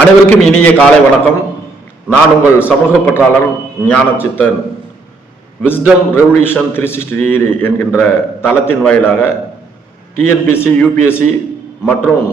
அனைவருக்கும் இனிய காலை வணக்கம். நான் உங்கள் சமூக பற்றாளன் Gnana Siddhan wisdom revolution three sixty degree என்கின்ற தளத்தின் வாயிலாக டிஎன்பிசி யூபிஎஸ்சி மற்றும்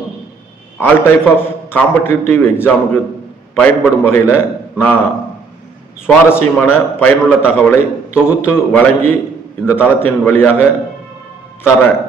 ஆல் டைப் ஆஃப் காம்படிட்டிவ் எக்ஸாமுக்கு பயன்படும் வகையில் நான் சுவாரஸ்யமான பயனுள்ள தகவலை தொகுத்து வழங்கி இந்த தளத்தின் வழியாக தரேன்.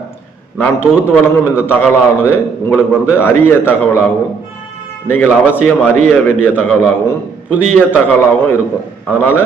நான் தொகுத்து வழங்கும் இந்த தகவலானது உங்களுக்கு வந்து அரிய தகவலாகவும் நீங்கள் அவசியம் அறிய வேண்டிய தகவலாகவும் புதிய தகவலாகவும் இருக்கும். அதனால்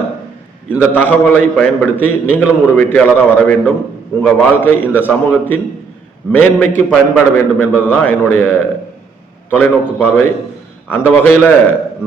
இந்த தகவலை பயன்படுத்தி நீங்களும் ஒரு வெற்றியாளராக வர வேண்டும். உங்கள் வாழ்க்கை இந்த சமூகத்தின் மேன்மைக்கு பயன்பட வேண்டும் என்பது தான் என்னுடைய தொலைநோக்கு பார்வை. அந்த வகையில்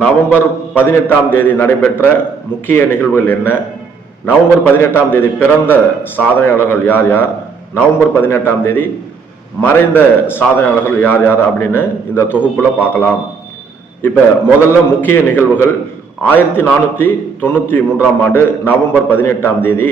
நவம்பர் பதினெட்டாம் தேதி நடைபெற்ற முக்கிய நிகழ்வுகள் என்ன? நவம்பர் பதினெட்டாம் தேதி பிறந்த சாதனையாளர்கள் யார் யார்? நவம்பர் பதினெட்டாம் தேதி மறைந்த சாதனையாளர்கள் யார் யார் அப்படின்னு இந்த தொகுப்பில் பார்க்கலாம். இப்போ முதல்ல முக்கிய நிகழ்வுகள் ஆயிரத்தி நானூற்றி தொண்ணூற்றி மூன்றாம் ஆண்டு நவம்பர் பதினெட்டாம் தேதி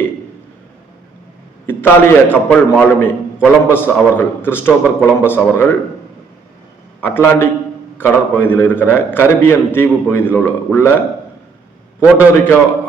இத்தாலிய கப்பல் மாலுமி கொலம்பஸ் அவர்கள் கிறிஸ்டோபர் கொலம்பஸ் அவர்கள் அட்லாண்டிக் கடற்பகுதியில் இருக்கிற கரிபியன் தீவு பகுதியில் உள்ள- உள்ள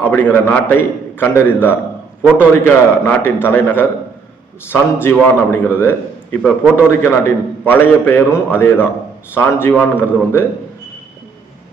அப்படிங்கிற நாட்டை கண்டறிந்தார். போர்ட்டோரிக்கோ நாட்டின் தலைநகர் சன் ஜிவான் அப்படிங்கிறது. இப்போ போர்ட்டோரிக்கோ நாட்டின் பழைய பெயரும் அதே தான் சான் ஜிவான்ங்கிறது வந்து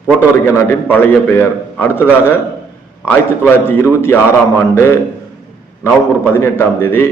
போர்ட்டோரிக்கோ நாட்டின் பழைய பெயர். அடுத்ததாக ஆயிரத்தி தொள்ளாயிரத்தி இருபத்தி ஆறாம் ஆண்டு நவம்பர் பதினெட்டாம் தேதி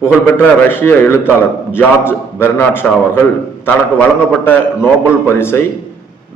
புகழ்பெற்ற ரஷ்ய எழுத்தாளர் ஜார்ஜ் பெர்னாட்ஷா அவர்கள் தனக்கு வழங்கப்பட்ட நோபல் பரிசை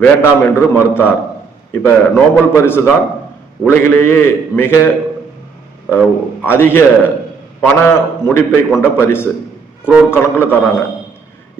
வேண்டாம் என்று மறுத்தார். இப்போ நோபல் பரிசு தான் உலகிலேயே மிக அதிக பண முடிப்பை கொண்ட பரிசு. குரோர் கணக்கில் தராங்க.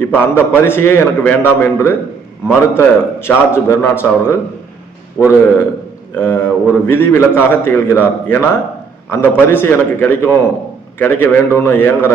இப்போ அந்த பரிசையே எனக்கு வேண்டாம் என்று மறுத்த ஜார்ஜ் பெர்னாட்ஸ் அவர்கள் ஒரு ஒரு விதிவிலக்காக திகழ்கிறார். ஏன்னா அந்த பரிசு எனக்கு கிடைக்கும் கிடைக்க வேண்டும்னு ஏங்குற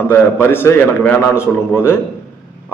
அந்த பரிசை எனக்கு வேணாம்னு சொல்லும்போது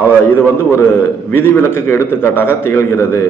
அவ இது வந்து ஒரு விதிவிலக்குக்கு எடுத்துக்காட்டாக திகழ்கிறது.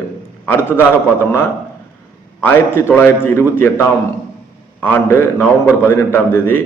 அடுத்ததாக பார்த்தோம்னா ஆயிரத்தி தொள்ளாயிரத்தி இருபத்தி எட்டாம் ஆண்டு நவம்பர் பதினெட்டாம் தேதி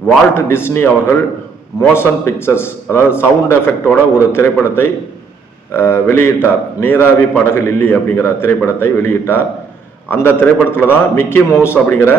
வால்ட் டிஸ்னி அவர்கள் மோஷன் பிக்சர்ஸ் அதாவது சவுண்ட் எஃபெக்டோட ஒரு திரைப்படத்தை வெளியிட்டார். நீராவி படகு லில்லி அப்படிங்கிற திரைப்படத்தை வெளியிட்டார். அந்த திரைப்படத்தில் தான் மிக்கி மவுஸ் அப்படிங்கிற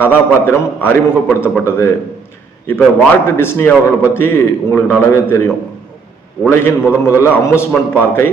கதாபாத்திரம் அறிமுகப்படுத்தப்பட்டது. இப்போ வால்ட் டிஸ்னி அவர்களை பற்றி உங்களுக்கு நல்லாவே தெரியும். உலகின் முதன் முதல்ல அம்யூஸ்மெண்ட் பார்க்கை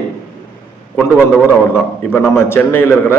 கொண்டு வந்தவர் அவர்தான். இப்போ நம்ம சென்னையில் இருக்கிற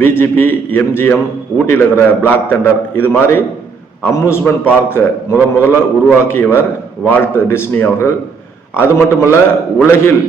விஜிபி எம்ஜிஎம் ஊட்டியில் இருக்கிற பிளாக் தண்டர் இது மாதிரி அம்யூஸ்மெண்ட் பார்க்கை முதன் முதல்ல உருவாக்கியவர் வால்ட் டிஸ்னி அவர்கள். அது மட்டுமல்ல உலகில்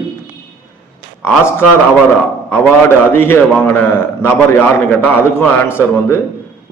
ஆஸ்கார் அவர் அவார்டு அதிக வாங்கின நபர் யாருன்னு கேட்டால் அதுக்கும் ஆன்சர் வந்து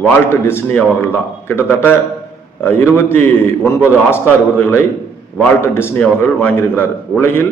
வால்ட் டிஸ்னி அவர்கள் தான் கிட்டத்தட்ட இருபத்தி ஒன்பது ஆஸ்கார் விருதுகளை வால்ட் டிஸ்னி அவர்கள் வாங்கியிருக்கிறார். உலகில்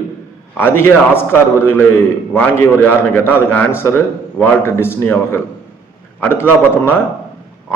அதிக ஆஸ்கார் விருதுகளை வாங்கியவர் யாருன்னு கேட்டால் அதுக்கு ஆன்சரு வால்ட் டிஸ்னி அவர்கள். அடுத்ததாக பார்த்தோம்னா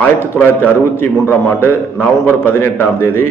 ஆயிரத்தி தொள்ளாயிரத்தி அறுபத்தி மூன்றாம் ஆண்டு நவம்பர் பதினெட்டாம் தேதி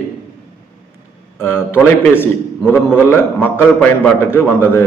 தொலைபேசி முதன் முதல்ல மக்கள் பயன்பாட்டுக்கு வந்தது.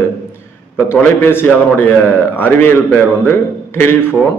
இப்போ தொலைபேசி அதனுடைய அறிவியல் பெயர் வந்து டெலிஃபோன்.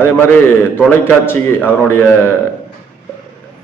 அதே மாதிரி தொலைக்காட்சி அதனுடைய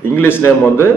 இங்கிலீஷ் நேம் வந்து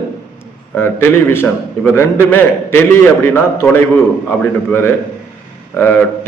டெலிவிஷன். இப்போ ரெண்டுமே டெலி அப்படின்னா தொலைவு அப்படின்னு பேர்.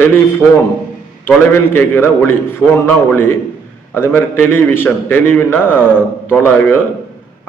டெலிஃபோன் தொலைவில் கேட்குற ஒளி ஃபோன்னா ஒளி அதே மாதிரி டெலிவிஷன். டெலிவின்னா தொலைவு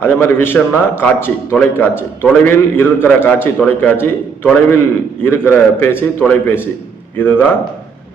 அதே மாதிரி விஷன்னா காட்சி தொலைக்காட்சி. தொலைவில் இருக்கிற காட்சி தொலைக்காட்சி. தொலைவில் இருக்கிற பேசி தொலைபேசி. இதுதான்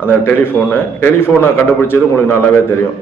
அந்த டெலிஃபோனு. டெலிஃபோனை கண்டுபிடிச்சது உங்களுக்கு நல்லாவே தெரியும்.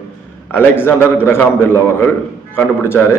அலெக்சாண்டர் கிரஹாம் பெல் அவர்கள் கண்டுபிடிச்சாரு.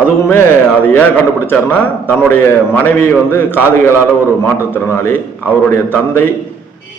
அதுவுமே அது ஏன் கண்டுபிடிச்சாருன்னா தன்னுடைய மனைவி வந்து காதுகளால் ஒரு மாற்றுத்திறனாளி. அவருடைய தந்தை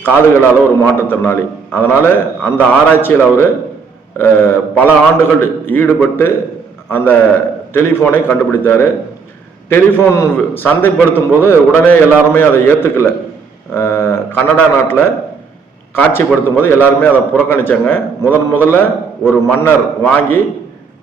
காதுகளால் ஒரு மாற்றுத்திறனாளி. அதனால் அந்த ஆராய்ச்சியில் அவர் பல ஆண்டுகள் ஈடுபட்டு அந்த டெலிஃபோனை கண்டுபிடித்தார். டெலிஃபோன் சந்தைப்படுத்தும் போது உடனே எல்லாருமே அதை ஏற்றுக்கல கனடா நாட்டில் காட்சிப்படுத்தும் போது எல்லாருமே அதை புறக்கணித்தாங்க முதன் முதல்ல ஒரு மன்னர் வாங்கி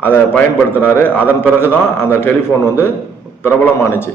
அதை பயன்படுத்தினாரு. அதன் பிறகு தான் அந்த டெலிஃபோன் வந்து பிரபலமானுச்சு.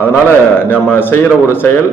அதனால் நம்ம செய்கிற ஒரு செயல்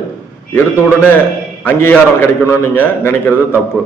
எடுத்த உடனே அங்கீகாரம் கிடைக்கணும்னு நீங்கள் நினைக்கிறது தப்பு.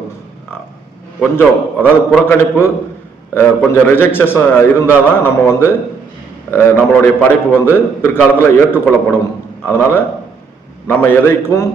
கொஞ்சம் அதாவது புறக்கணிப்பு கொஞ்சம் ரிஜெக்ஷன் இருந்தால் தான் நம்ம வந்து நம்மளுடைய படைப்பு வந்து பிற்காலத்தில் ஏற்றுக்கொள்ளப்படும். அதனால் நம்ம எதைக்கும்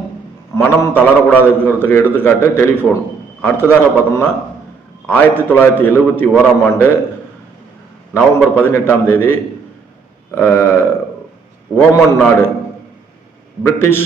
மனம் தளரக்கூடாதுங்கிறதுக்கு எடுத்துக்காட்டு டெலிஃபோன். அடுத்ததாக பார்த்தோம்னா ஆயிரத்தி தொள்ளாயிரத்தி எழுபத்தி ஓராம் ஆண்டு நவம்பர் பதினெட்டாம் தேதி ஓமன் நாடு பிரிட்டிஷ்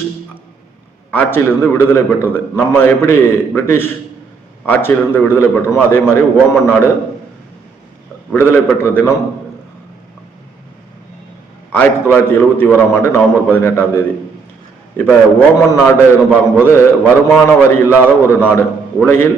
ஆட்சியிலிருந்து விடுதலை பெற்றது. நம்ம எப்படி பிரிட்டிஷ் ஆட்சியிலிருந்து விடுதலை பெற்றோமோ அதே மாதிரி ஓமன் நாடு விடுதலை பெற்ற தினம் ஆயிரத்தி தொள்ளாயிரத்தி எழுபத்தி ஓராம் ஆண்டு நவம்பர் பதினெட்டாம் தேதி. இப்போ ஓமன் நாடுன்னு பார்க்கும்போது வருமான வரி இல்லாத ஒரு நாடு. உலகில்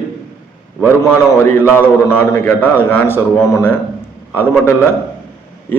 வருமான வரி இல்லாத ஒரு நாடுன்னு கேட்டால் அதுக்கு ஆன்சர் ஓமனு. அது மட்டும் இல்லை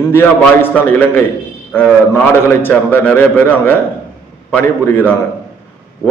இந்தியா பாகிஸ்தான் இலங்கை நாடுகளை நாடுகளைச் சேர்ந்த நிறைய பேர் அங்கே பணிபுரிகிறாங்க.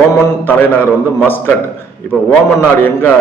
ஓமன் தலைநகர் வந்து மஸ்கட். இப்போ ஓமன் நாடு எங்கே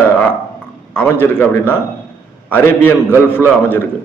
அமைஞ்சிருக்கு அப்படின்னா அரேபியன் கல்ஃபில் அமைஞ்சிருக்கு.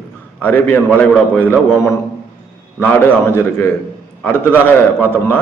அரேபியன் வளைகுடா பகுதியில் ஓமன் நாடு அமைஞ்சிருக்கு. அடுத்ததாக பார்த்தோம்னா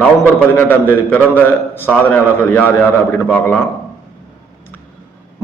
நவம்பர் பதினெட்டாம் தேதி பிறந்த சாதனையாளர்கள் யார் யார் அப்படின்னு பார்க்கலாம்.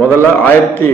முதல்ல ஆயிரத்தி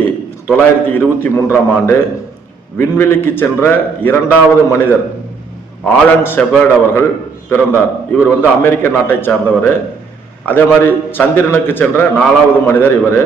தொள்ளாயிரத்தி இருபத்தி மூன்றாம் ஆண்டு விண்வெளிக்கு சென்ற இரண்டாவது மனிதர் ஆலன் ஷெபர்ட் அவர்கள் பிறந்தார். இவர் வந்து அமெரிக்க நாட்டை சார்ந்தவர். அதே மாதிரி சந்திரனுக்கு சென்ற நாலாவது மனிதர் இவர்.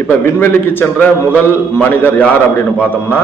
இப்போ விண்வெளிக்கு சென்ற முதல் மனிதர் யார் அப்படின்னு பார்த்தோம்னா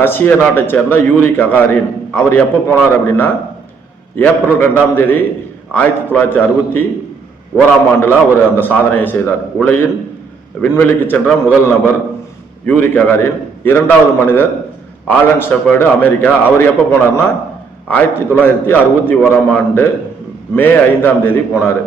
ரஷ்ய நாட்டை சேர்ந்த யூரி ககாரின். அவர் எப்போ போனார் அப்படின்னா ஏப்ரல் ரெண்டாம் தேதி ஆயிரத்தி தொள்ளாயிரத்தி அறுபத்தி ஓராம் ஆண்டில் அவர் அந்த சாதனையை செய்தார். உலகின் விண்வெளிக்கு சென்ற முதல் நபர் யூரி ககாரின். இரண்டாவது மனிதர் ஆலன் ஷெஃபர்டு அமெரிக்கா. அவர் எப்போ போனார்னா ஆயிரத்தி தொள்ளாயிரத்தி அறுபத்தி ஓராம் ஆண்டு மே ஐந்தாம் தேதி போனார்.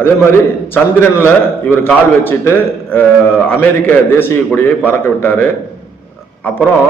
அதே மாதிரி சந்திரனில் இவர் கால் வச்சுட்டு அமெரிக்க தேசிய கொடியை பறக்க விட்டார். அப்புறம்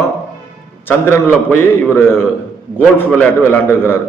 சந்திரனில் போய் இவர் கோல்ஃப் விளையாட்டு விளையாண்டுருக்கிறார்.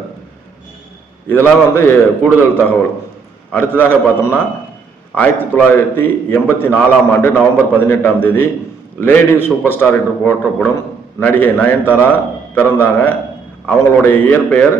இதெல்லாம் வந்து கூடுதல் தகவல். அடுத்ததாக பார்த்தோம்னா ஆயிரத்தி தொள்ளாயிரத்தி எண்பத்தி நாலாம் ஆண்டு நவம்பர் பதினெட்டாம் தேதி லேடி சூப்பர் ஸ்டார் என்று போற்றப்படும் நடிகை நயன்தாரா பிறந்தாங்க. அவங்களுடைய இயற்பெயர்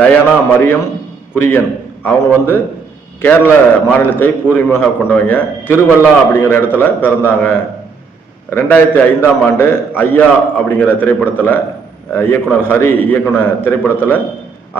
டயானா மரியம் குரியன். அவங்க வந்து கேரள மாநிலத்தை பூர்வீகமாக கொண்டவங்க திருவள்ளா அப்படிங்கிற இடத்துல பிறந்தாங்க. ரெண்டாயிரத்தி ஐந்தாம் ஆண்டு ஐயா அப்படிங்கிற திரைப்படத்தில் இயக்குனர் ஹரி இயக்குன திரைப்படத்தில்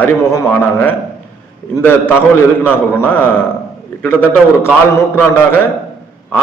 அறிமுகம் ஆனாங்க. இந்த தகவல் எதுக்கு நான் சொல்கிறேன்னா கிட்டத்தட்ட ஒரு கால் நூற்றாண்டாக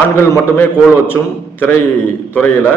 ஆண்கள் மட்டுமே கோல் வச்சும் திரை துறையில்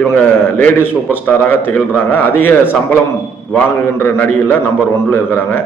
இவங்க லேடி சூப்பர் ஸ்டாராக திகழ்கிறாங்க அதிக சம்பளம் வாங்குகின்ற நடிகையில் நம்பர் ஒன்றில் இருக்கிறாங்க.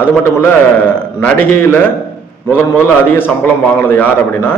அது மட்டும் இல்லை நடிகையில் முதன் முதல்ல அதிக சம்பளம் வாங்கினது யார் அப்படின்னா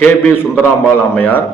கேபி சுந்தராம்பாள் அம்மையார்.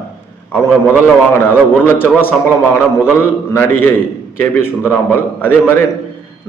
அவங்க முதல்ல வாங்கின அதாவது ஒரு லட்ச ரூபா சம்பளம் வாங்கின முதல் நடிகை கேபி சுந்தராம்பாள். அதே மாதிரி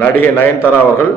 நடிகை நயன்தாரா அவர்கள்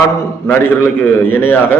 ஆண் நடிகர்களுக்கு இணையாக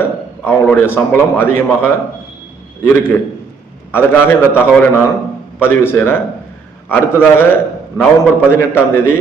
அவங்களுடைய சம்பளம் அதிகமாக இருக்குது அதுக்காக இந்த தகவலை நான் பதிவு செய்கிறேன் அடுத்ததாக நவம்பர் பதினெட்டாம் தேதி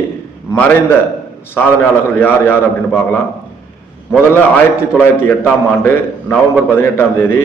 மறைந்த சாதனையாளர்கள் யார் யார் அப்படின்னு பார்க்கலாம். முதல்ல ஆயிரத்தி தொள்ளாயிரத்தி எட்டாம் ஆண்டு நவம்பர் பதினெட்டாம் தேதி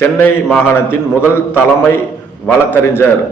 சென்னை மாகாணத்தின் முதல் தலைமை வழக்கறிஞர்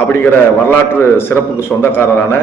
அப்படிங்கிற வரலாற்று சிறப்புக்கு சொந்தக்காரரான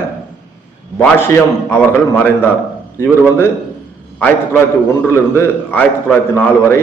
பாஷ்யம் அவர்கள் மறைந்தார். இவர் வந்து ஆயிரத்தி தொள்ளாயிரத்தி ஒன்றிலிருந்து ஆயிரத்தி தொள்ளாயிரத்தி நாலு வரை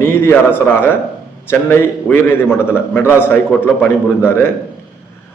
நீதி அரசராக சென்னை உயர்நீதிமன்றத்தில் மெட்ராஸ் ஹைகோர்ட்டில் பணிபுரிந்தார்.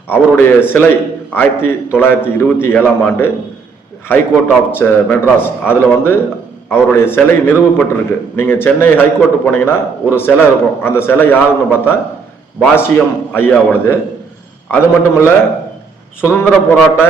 அவருடைய சிலை ஆயிரத்தி தொள்ளாயிரத்தி இருபத்தி ஏழாம் ஆண்டு ஹைகோர்ட் ஆஃப் மெட்ராஸ். அதில் வந்து அவருடைய சிலை நிறுவப்பட்டிருக்கு. நீங்கள் சென்னை ஹைகோர்ட்டு போனீங்கன்னா ஒரு சிலை இருக்கும். அந்த சிலை யாருன்னு பார்த்தா பாசியம் ஐயாவோடது. அது மட்டும் இல்லை சுதந்திர போராட்ட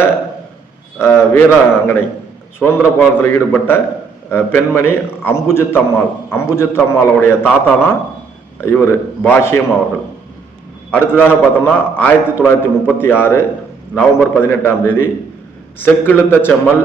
அஹ், வீராங்கனை சுதந்திர போராட்டத்தில் ஈடுபட்ட பெண்மணி அம்புஜித் அம்மாள். அம்புஜித் அம்மாளுடைய தாத்தா தான் இவர் பாஷியம் அவர்கள். அடுத்ததாக பார்த்தோம்னா ஆயிரத்தி தொள்ளாயிரத்தி முப்பத்தி ஆறு நவம்பர் பதினெட்டாம் தேதி செக்கிழுத்த செம்மல்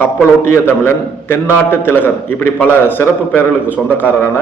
கப்பலோட்டிய தமிழன் தென்னாட்டு திலகர் இப்படி பல சிறப்பு பெயர்களுக்கு சொந்தக்காரரான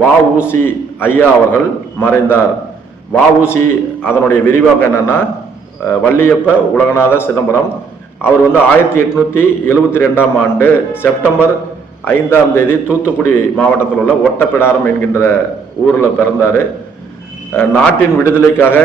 வஉசி ஐயா அவர்கள் மறைந்தார். வஉசி அதனுடைய விரிவாக்கம் என்னன்னா வள்ளியப்ப உலகநாத சிதம்பரம். அவர் வந்து ஆயிரத்தி எட்நூத்தி எழுபத்தி ரெண்டாம் ஆண்டு செப்டம்பர் ஐந்தாம் தேதி தூத்துக்குடி மாவட்டத்தில் உள்ள ஒட்டப்பிடாரம் என்கின்ற ஊரில் பிறந்தார். நாட்டின் விடுதலைக்காக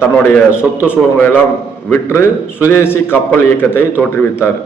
தன்னுடைய சொத்து சுகங்களை எல்லாம் விற்று சுதேசி கப்பல் இயக்கத்தை தோற்றுவித்தார்.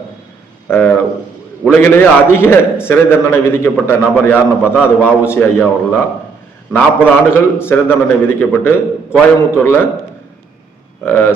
உலகிலேயே அதிக சிறை தண்டனை விதிக்கப்பட்ட நபர் யாருன்னு பார்த்தா அது வஉசி ஐயா அவர்கள் தான் நாற்பது ஆண்டுகள் சிறை தண்டனை விதிக்கப்பட்டு கோயம்புத்தூரில்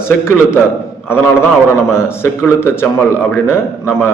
செக்கிழுத்தார். அதனால தான் அவரை நம்ம செக்கிழுத்த செம்மல் அப்படின்னு நம்ம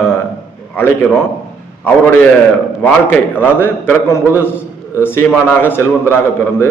அழைக்கிறோம். அவருடைய வாழ்க்கை அதாவது பிறக்கும்போது சீமானாக செல்வந்தராக பிறந்து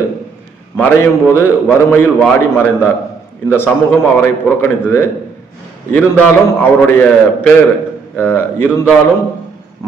மறையும் போது வறுமையில் வாடி மறைந்தார். இந்த சமூகம் அவரை புறக்கணித்தது. இருந்தாலும் அவருடைய பேர் இருந்தாலும்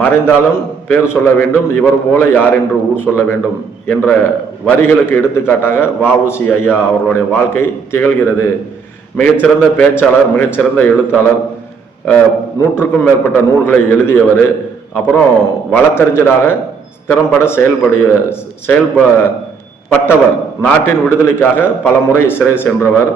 மறைந்தாலும் பேர் சொல்ல வேண்டும். இவர் போல யார் என்று ஊர் சொல்ல வேண்டும் என்ற வரிகளுக்கு எடுத்துக்காட்டாக வஉசி ஐயா அவர்களுடைய வாழ்க்கை திகழ்கிறது. மிகச்சிறந்த பேச்சாளர் மிகச்சிறந்த எழுத்தாளர் நூற்றுக்கும் மேற்பட்ட நூல்களை எழுதியவர். அப்புறம் வழக்கறிஞராக திறம்பட செயல்படிய பட்டவர் நாட்டின் விடுதலைக்காக பல முறை சிறை சென்றவர்.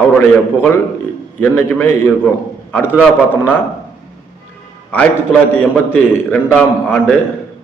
அவருடைய புகழ் என்றைக்குமே இருக்கும். அடுத்ததாக பார்த்தோம்னா ஆயிரத்தி தொள்ளாயிரத்தி எண்பத்தி ரெண்டாம் ஆண்டு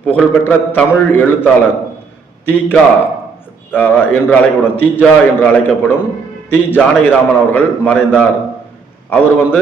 புகழ்பெற்ற தமிழ் எழுத்தாளர் தீகா என்று அழைக்கப்படும் தீஜா என்று அழைக்கப்படும் தி ஜானகிராமன் அவர்கள் மறைந்தார். அவர் வந்து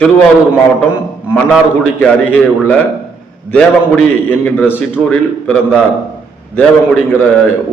திருவாரூர் மாவட்டம் மன்னார்குடிக்கு அருகே உள்ள தேவங்குடி என்கின்ற சிற்றூரில் பிறந்தார். தேவங்குடிங்கிற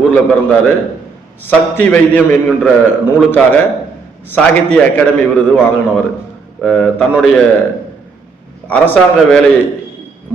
ஊரில் பிறந்தார். சக்தி வைத்தியம் என்கின்ற நூலுக்காக சாகித்ய அகாடமி விருது வாங்கினவர். தன்னுடைய அரசாங்க வேலையை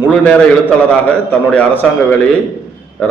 முழு நேர எழுத்தாளராக தன்னுடைய அரசாங்க வேலையை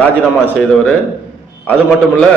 ராஜினாமா செய்தவர். அது மட்டும் இல்லை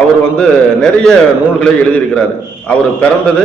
அவர் வந்து நிறைய நூல்களை எழுதியிருக்கிறார். அவர் பிறந்தது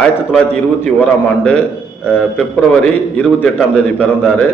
ஆயிரத்தி தொள்ளாயிரத்தி இருபத்தி ஓராம் ஆண்டு பிப்ரவரி இருபத்தி எட்டாம் தேதி பிறந்தார்.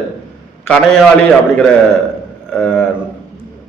கனையாளி அப்படிங்கிற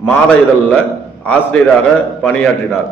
மாத இதழில் ஆசிரியராக பணியாற்றினார்.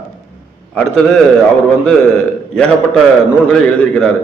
அடுத்தது அவர் வந்து ஏகப்பட்ட நூல்களை எழுதியிருக்கிறார்.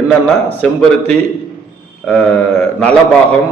என்னன்னா செம்பருத்தி நலபாகம்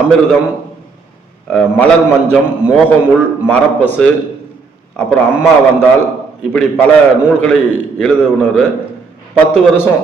அமிர்தம் மலர் மஞ்சம் மோகமுள் மரப்பசு அப்புறம் அம்மா வந்தால் இப்படி பல நூல்களை எழுதுனவர். பத்து வருஷம்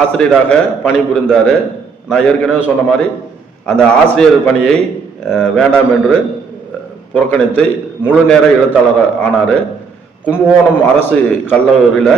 ஆசிரியராக பணிபுரிந்தார். நான் ஏற்கனவே சொன்ன மாதிரி அந்த ஆசிரியர் பணியை வேண்டாம் என்று புறக்கணித்து முழு நேர எழுத்தாளர் ஆனார். கும்பகோணம் அரசு கல்லூரியில்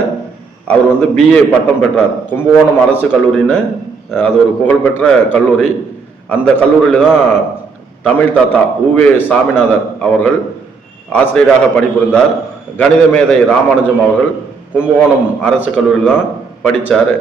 அவர் வந்து பிஏ பட்டம் பெற்றார். கும்பகோணம் அரசு கல்லூரின்னு அது ஒரு புகழ்பெற்ற கல்லூரி. அந்த கல்லூரியில் தான் தமிழ் தாத்தா உவே சாமிநாதர் அவர்கள் ஆசிரியராக பணிபுரிந்தார். கணித மேதை ராமானுஜம் அவர்கள் கும்பகோணம் அரசு கல்லூரியில் தான் படித்தார்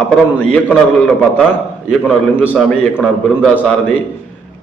அப்புறம் இயக்குநர்களில் பார்த்தா இயக்குனர் லிங்குசாமி இயக்குனர் பிருந்தா சாரதி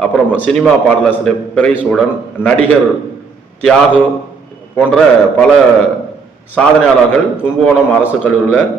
அப்புறம் சினிமா பாடலாசிரியர் பிரைசூடன் நடிகர் தியாகு போன்ற பல சாதனையாளர்கள் கும்பகோணம் அரசு கல்லூரியில்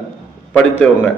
படித்தவங்க.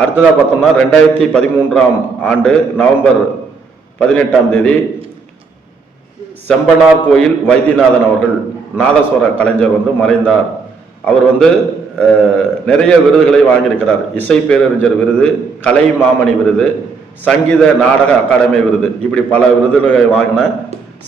அடுத்ததாக பார்த்தோம்னா ரெண்டாயிரத்தி பதிமூன்றாம் ஆண்டு நவம்பர் பதினெட்டாம் தேதி செம்பனார் கோயில் வைத்தியநாதன் அவர்கள் நாதஸ்வர கலைஞர் வந்து மறைந்தார். அவர் வந்து நிறைய விருதுகளை வாங்கியிருக்கிறார். இசை பேரறிஞர் விருது கலை மாமணி விருது சங்கீத நாடக அகாடமி விருது. இப்படி பல விருதுகளை வாங்கின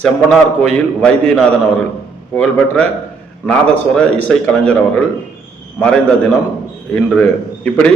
செம்பனார் கோயில் வைத்தியநாதன் அவர்கள். புகழ்பெற்ற நாதஸ்வர இசை கலைஞர் அவர்கள் மறைந்த தினம் இன்று. இப்படி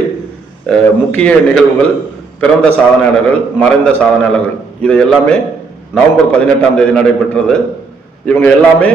முக்கிய நிகழ்வுகள் பிறந்த சாதனையாளர்கள் மறைந்த சாதனையாளர்கள் இது எல்லாமே நவம்பர் பதினெட்டாம் தேதி நடைபெற்றது. இவங்க எல்லாமே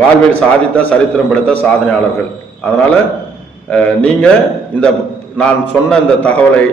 வாழ்வில் சாதித்த சரித்திரம் படைத்த சாதனையாளர்கள். அதனால் நீங்கள் இந்த நான் சொன்ன இந்த தகவலை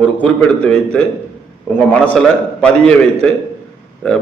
ஒரு குறிப்பெடுத்து வைத்து உங்கள் மனசில் பதிய வைத்து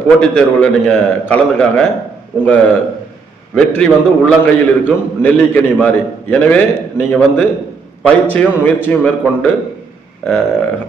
போட்டித் தேர்வில் நீங்கள் கலந்துக்காங்க. உங்கள் வெற்றி வந்து உள்ளங்கையில் இருக்கும் நெல்லிக்கனி மாதிரி எனவே நீங்கள் வந்து பயிற்சியும் முயற்சியும் மேற்கொண்டு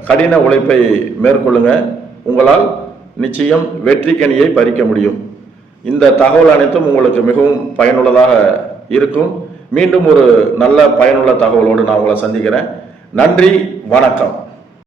கடின உழைப்பை மேற்கொள்ளுங்க. உங்களால் நிச்சயம் வெற்றிக்கனியை பறிக்க முடியும். இந்த தகவல் அனைத்தும் உங்களுக்கு மிகவும் பயனுள்ளதாக இருக்கும். மீண்டும் ஒரு நல்ல பயனுள்ள தகவலோடு நான் உங்களை சந்திக்கிறேன். நன்றி வணக்கம்.